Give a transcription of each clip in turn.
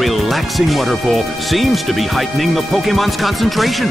relaxing waterfall seems to be heightening the Pokemon's concentration.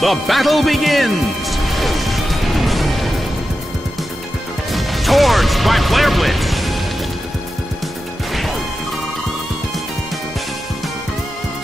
The battle begins! Torch by Flare Blitz!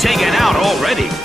Taken out already!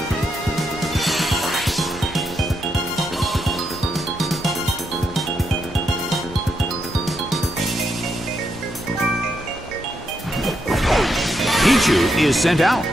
Is sent out.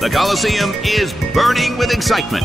The Colosseum is burning with excitement.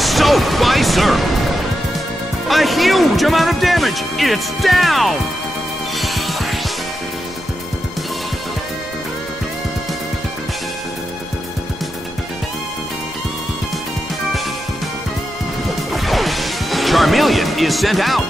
Soaked by Surf. A huge amount of damage. It's down. Is sent out.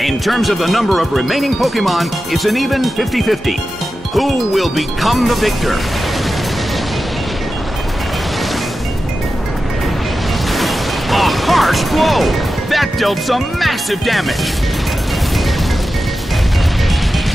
In terms of the number of remaining Pokemon, it's an even 50-50. Who will become the victor? A harsh blow! That dealt some massive damage.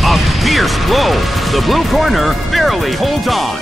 A fierce blow! The blue corner barely holds on.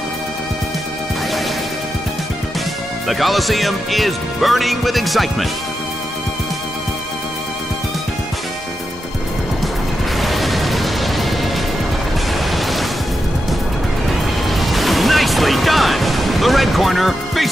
The Colosseum is burning with excitement.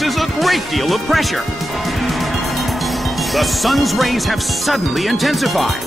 Faces a great deal of pressure. The sun's rays have suddenly intensified.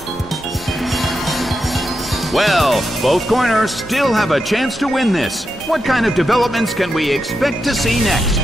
Well, both corners still have a chance to win this. What kind of developments can we expect to see next?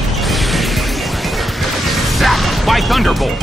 By Thunderbolt!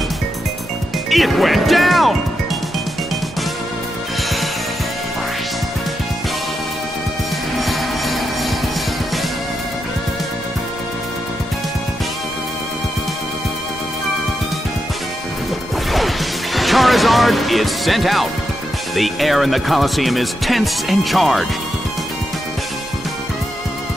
It went down! Is sent out. The air in the Colosseum is tense and charged.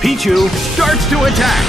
Pichu starts to attack.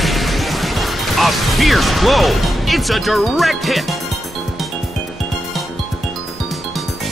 A fierce blow. It's a direct hit.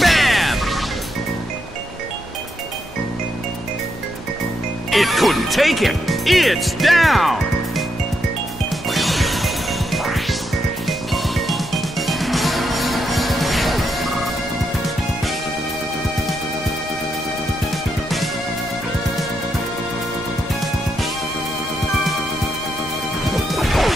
Bam! It couldn't take it. It's down.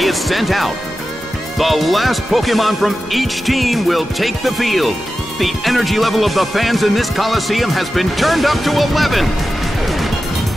Is sent out. The last Pokemon from each team will take the field. The energy level of the fans in this Coliseum has been turned up to 11.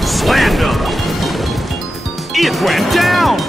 Slammed him. It went down.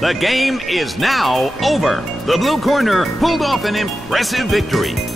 The game is now over. The blue corner pulled off an impressive victory.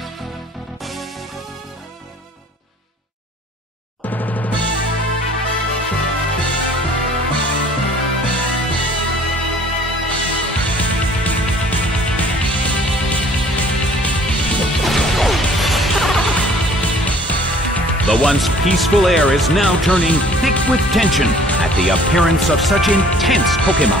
The once peaceful air is now turning thick with tension at the appearance of such intense Pokemon.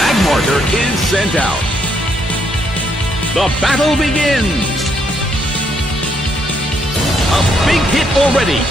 Magmortar is sent out. The battle begins! A big hit already!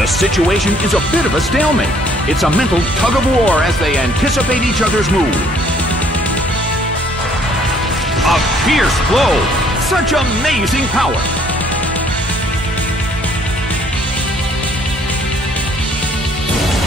The situation is a bit of a stalemate. It's a mental tug of war as they anticipate each other's move. A fierce blow! Such amazing power!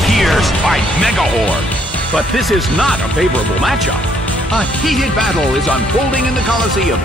Pierced by Megahorn! But this is not a favorable matchup. A heated battle is unfolding in the Colosseum.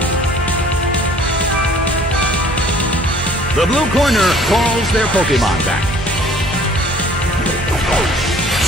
The blue corner calls their Pokemon back.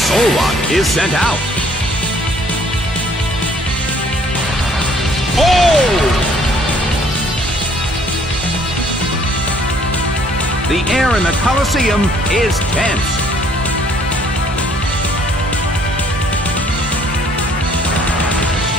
Solrock is sent out. Oh! The air in the Colosseum is tense.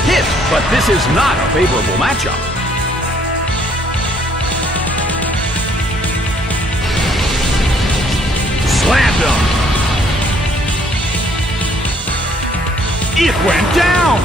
Hit, but this is not a favorable matchup. Slammed him. It went down!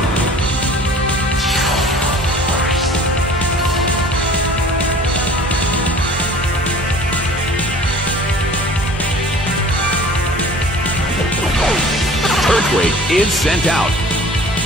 Turtwig is sent out.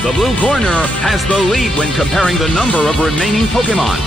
The blue corner has the lead when comparing the number of remaining Pokemon.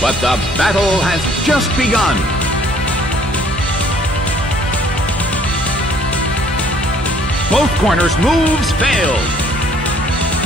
But the battle has just begun. Both corners' moves failed.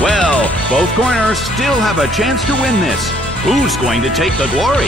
Well, both corners still have a chance to win this. Who's going to take the glory?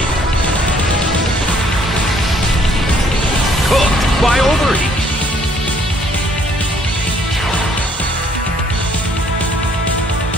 Cooked by Overheat.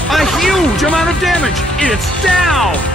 A huge amount of damage! It's down!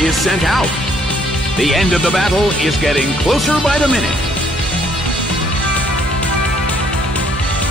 Is sent out. The end of the battle is getting closer by the minute.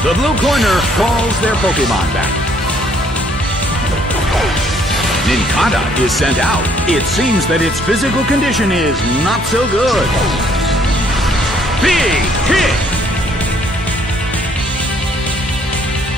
The blue corner calls their Pokemon back. Nincada is sent out. It seems that its physical condition is not so good. Big hit!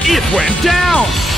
It went down!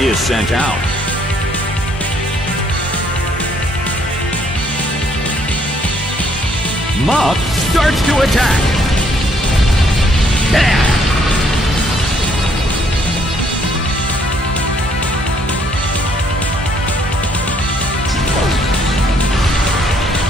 Is sent out. Muk starts to attack. Bam!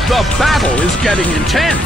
The battle is getting intense.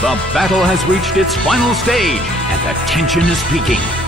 The battle has reached its final stage, and the tension is peaking.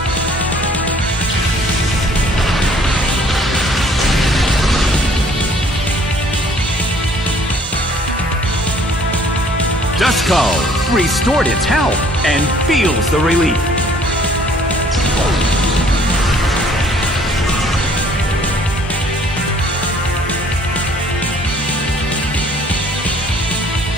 Duskull restored its health and feels the relief.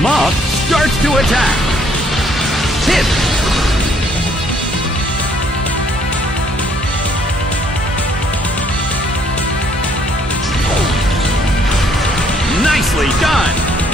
Muk starts to attack. Hit!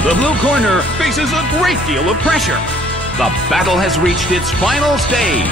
The blue corner faces a great deal of pressure. The battle has reached its final stage.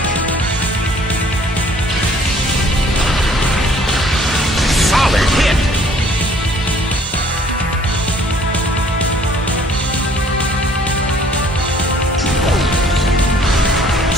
Solid hit!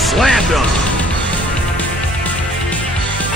Slammed him!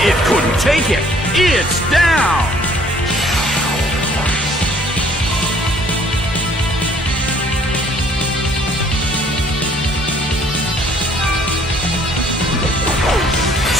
It couldn't take it! It's down!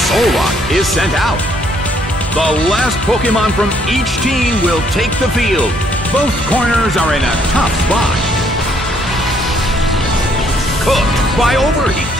Solrock is sent out. The last Pokemon from each team will take the field. Both corners are in a tough spot. cooked by overheat.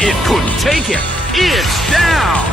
It couldn't take it. It's down.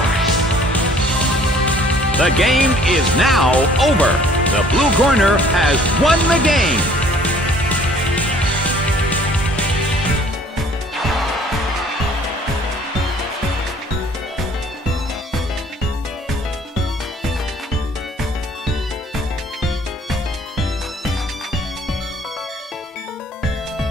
The game is now over. The blue corner has won the game.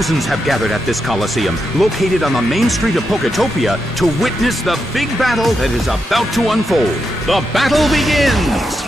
Thousands have gathered at this Coliseum, located on the main street of Poketopia, to witness the big battle that is about to unfold. The battle begins!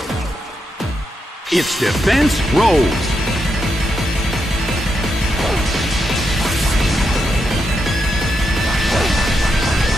Its defense rose.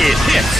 It hits.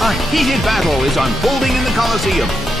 A heated battle is unfolding in the Coliseum.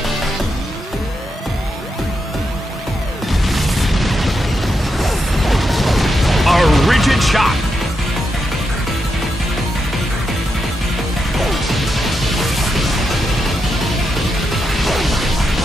A rigid shot.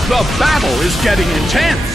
The battle is getting intense.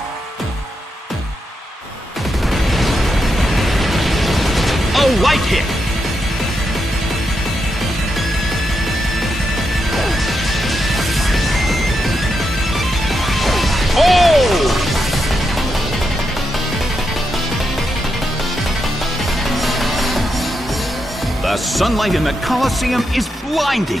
Sunlight in the Colosseum is blinding.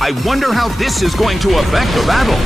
I wonder how this is going to affect the battle.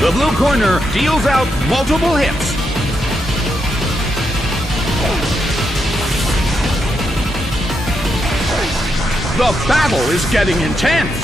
The blue corner deals out multiple hits. The battle is getting intense.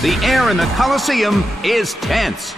The air in the Colosseum is tense.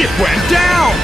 It went down!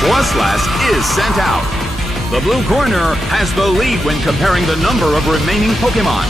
Froslass is sent out. The blue corner has the lead when comparing the number of remaining Pokemon.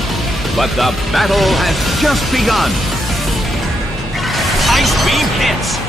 But the battle has just begun. Ice Beam hits.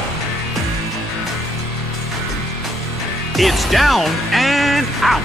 It's down and out.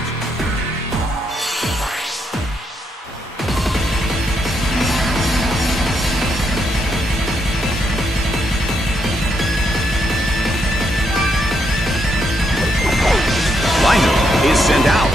Linoone is sent out.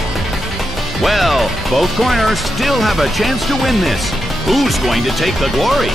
Well, both corners still have a chance to win this. Who's going to take the glory?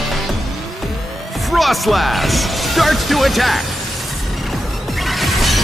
Froslass starts to attack.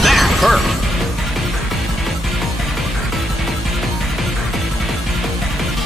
That hurt.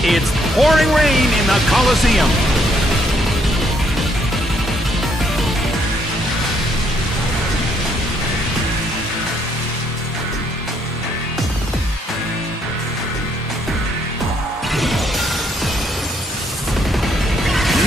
It's pouring rain in the Colosseum.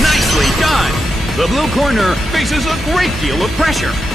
Nicely done! The blue corner faces a great deal of pressure.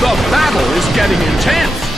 The battle is getting intense.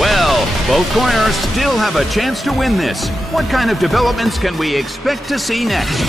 Well, both corners still have a chance to win this. What kind of developments can we expect to see next?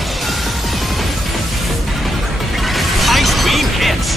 Ice Beam hits.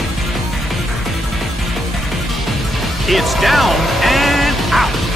It's down and out.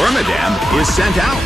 Wormadam is sent out.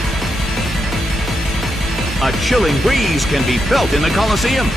A chilling breeze can be felt in the Colosseum.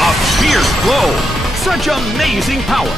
A fierce blow! Such amazing power!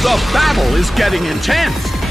The battle is getting intense!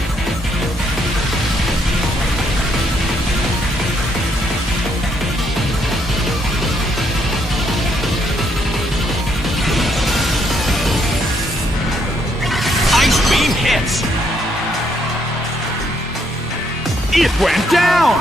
It went down!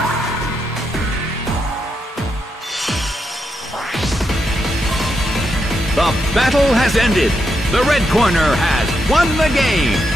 The battle has ended. The red corner has won the game.